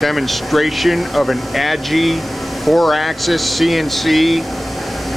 demonstration of an Agie 4-axis CNC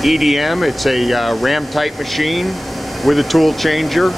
EDM. It's a uh, ram type machine with a tool changer.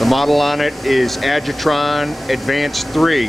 The model on it is Agietron Advanced 3.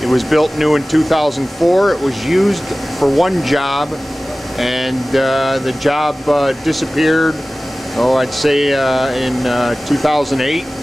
It was built new in 2004. It was used for one job and uh, the job uh, disappeared, oh I'd say uh, in uh, 2008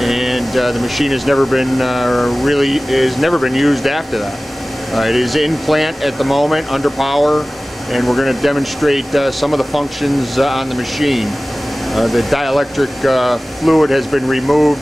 and uh, the machine has never been uh, really has never been used after that. Uh, it is in plant at the moment under power and we're going to demonstrate uh, some of the functions uh, on the machine. Uh, the dielectric fluid has been removed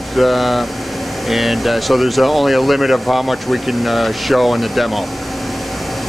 and so there's only a limit of how much we can show in the demo.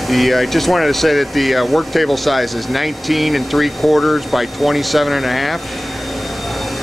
The, I just wanted to say that the work table size is 19 and 3 quarters by 27 and a half.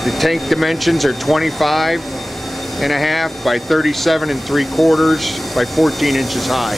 The tank dimensions are 25 and a half by 37 and 3 quarters by 14 inches high.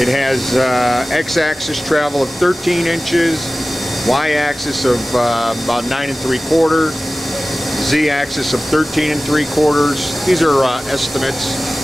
It has uh, x-axis travel of 13 inches, y-axis of uh, about 9 and 3 quarters, z-axis of 13 and 3 quarters. These are uh, estimates.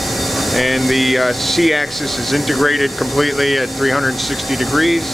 And the uh, c-axis is integrated completely at 360 degrees.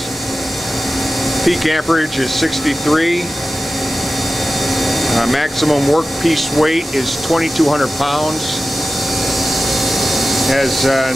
Peak amperage is 63 uh, maximum workpiece weight is 2,200 pounds. Has a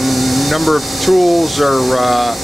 number of tools or uh,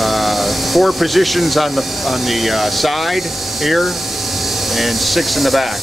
uh, four positions on the on the uh, side here and six in the back.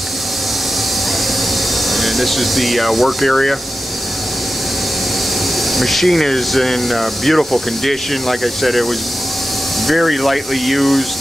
And this is the uh, work area. Machine is in uh, beautiful condition. Like I said, it was very lightly used.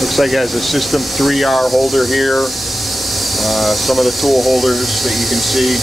Looks like it has a System 3R holder here. Uh, some of the tool holders that you can see,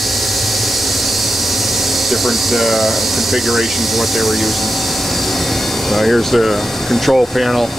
different uh, configurations of what they were using. Uh, here's the control panel.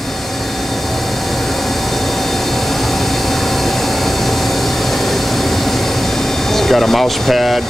It's got a mouse pad,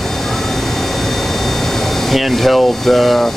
handheld uh,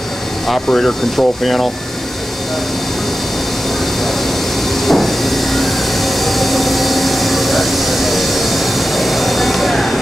operator control panel.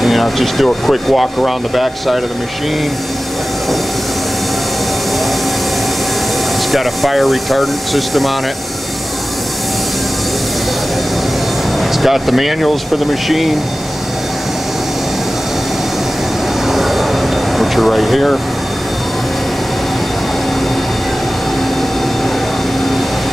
And Just do a quick walk around the back side of the machine. It's got a fire retardant system on it. It's got the manuals for the machine, which are right here.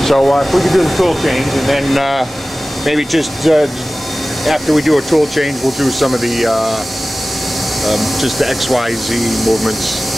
So uh, if we could do the tool change and then uh, maybe just uh, after we do a tool change, we'll do some of the uh, um, just the XYZ movements.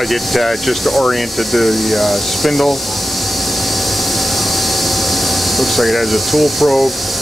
Like it uh, just oriented the uh, spindle. Looks like it has a tool probe.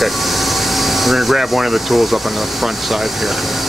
Okay. We're gonna grab one of the tools up on the front side here.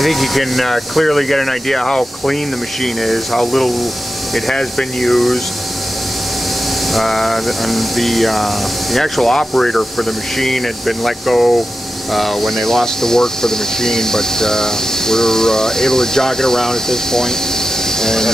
I think you can uh, clearly get an idea how clean the machine is, how little it has been used. Uh, and the, uh, the actual operator for the machine had been let go uh, when they lost the work for the machine, but uh, we're uh, able to jog it around at this point. And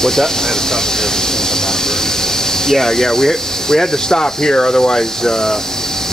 what's that? I had to stop it. Yeah, yeah, we we had to stop here, otherwise, uh,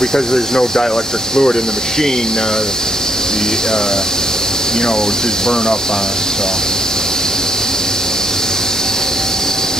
because there's no dielectric fluid in the machine, uh, the uh, you know just burn up on us. So,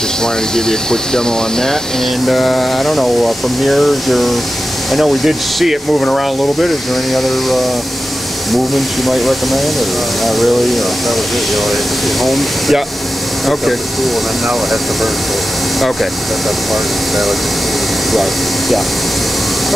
just wanted to give you a quick demo on that, and uh, I don't know uh, from here. There, I know we did see it moving around a little bit. Is there any other uh, movements you might recommend, or not really? Or? That was it, you know, it's home. Yeah. Okay. Tool, and then now it has to burn, so Okay. that's that part of the valid. Right, yeah.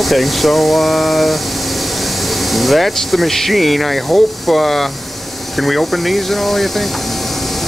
Okay, so, uh, that's the machine. I hope, uh, can we open these at all, you think?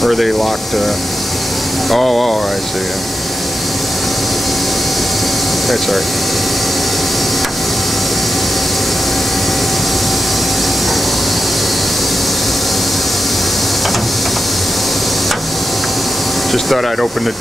Or are they locked, uh, oh, oh, I see, yeah. That's all right. Just thought I'd open the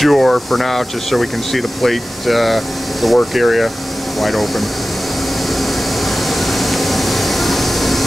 door for now, just so we can see the plate, uh, the work area wide open.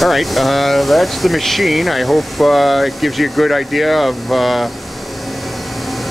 All right, uh, that's the machine. I hope uh, it gives you a good idea of uh,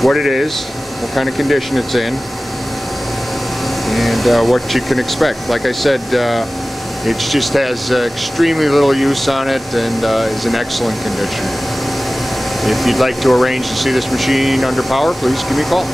what it is, what kind of condition it's in, and uh, what you can expect. Like I said, uh, it just has uh, extremely little use on it and is in excellent condition. If you'd like to arrange to see this machine under power, please give me a call.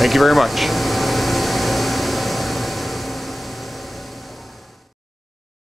Thank you very much.